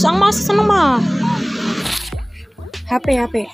Wis ang mas seneng mah. HP HP.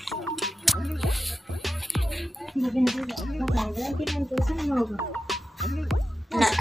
Nak.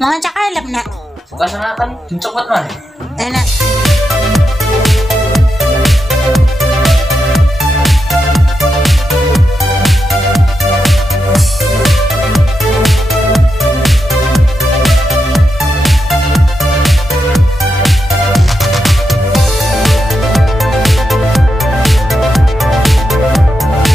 Mau ngajak alam nak. Sana kan dincopot mana? Enak.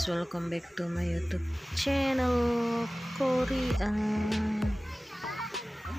Guys, welcome back to my YouTube channel Korea.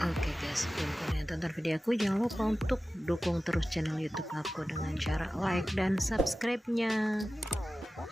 Oke guys, sebelum kalian tonton video aku jangan lupa untuk dukung terus channel YouTube aku dengan cara like dan subscribe-nya.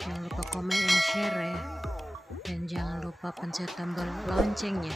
Jangan lupa komen dan share ya. Dan jangan lupa pencet tombol loncengnya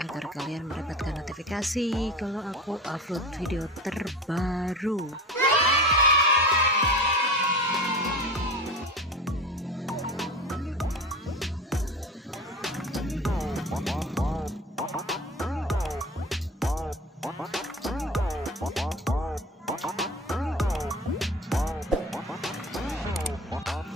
agar kalian mendapatkan notifikasi kalau aku upload video terbaru.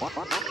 What? what?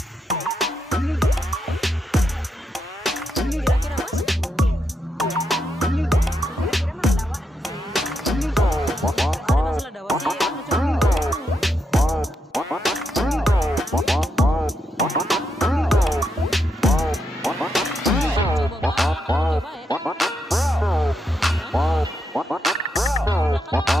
What?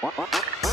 What?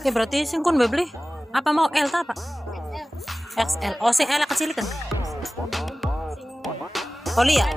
Ya berarti sing kun beli apa mau L apa? XL. Oh sing L kecil kan? Oh iya.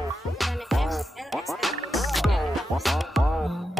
Hmm.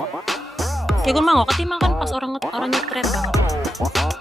Ya kun mau ketimbang kan pas orang orang nyetren banget.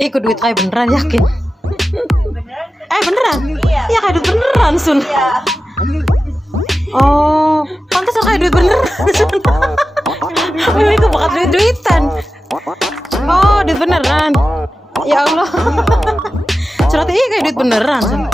Ikut duit kayak beneran yakin? Eh beneran? Iya kayak duit beneran Sun. Oh, pantas kayak duit beneran. Ini tuh duit duitan. Oh, duit beneran. Ya Allah. Cerita iya kayak duit beneran Sun.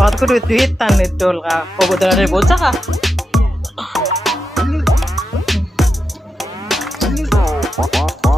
Waktu duit duitan itu kak. Kok betul ada bocah kak? Ya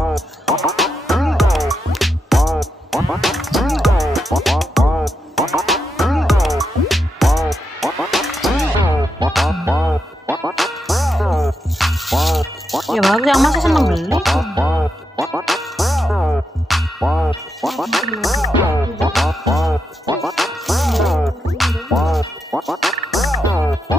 bagus yang masih seneng beli.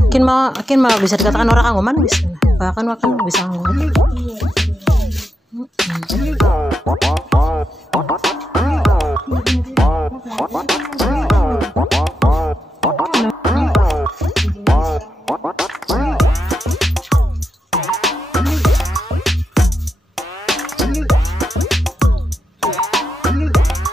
Mungkin mah, mungkin mah bisa dikatakan orang angguman bisa. Bahkan bahkan bisa angguman.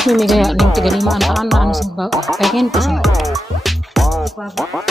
Ini kayak nih tiga lima anak-anak pengen sih.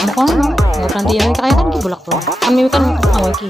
Makanya nggak nanti ya kayak kan gitu bolak. Kan mimi kan awal ki.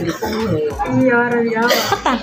yang mana? Ketan.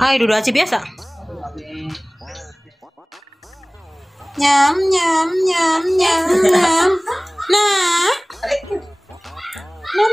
Ayo duduk aja biasa. Nyam nyam nyam nyam nyam. Nah. Nah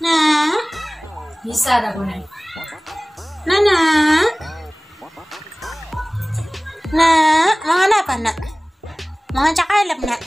nah. Bisa dah punya. Nah nah. Mangan apa nak? Mangan cakalap nak.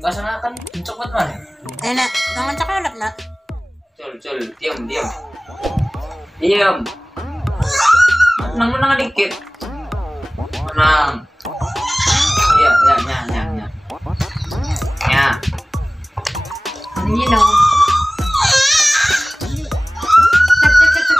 Enggak sana kan coklat mana? Eh nak, mangan cakalap nak. Cul, cul, diam, diam. Diam. Menang, menang dikit. Menang. Iya, ya, ya, ya, ya. Ya. Ini dong.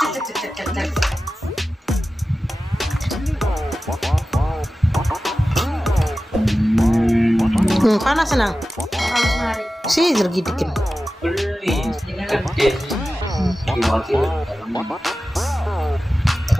Cek cek dalam.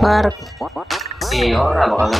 War. Eh, ora bakal.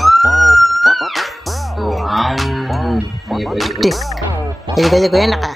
Jadi gue enak ini?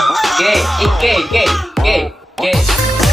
Oke, ike, ike, ike, ike.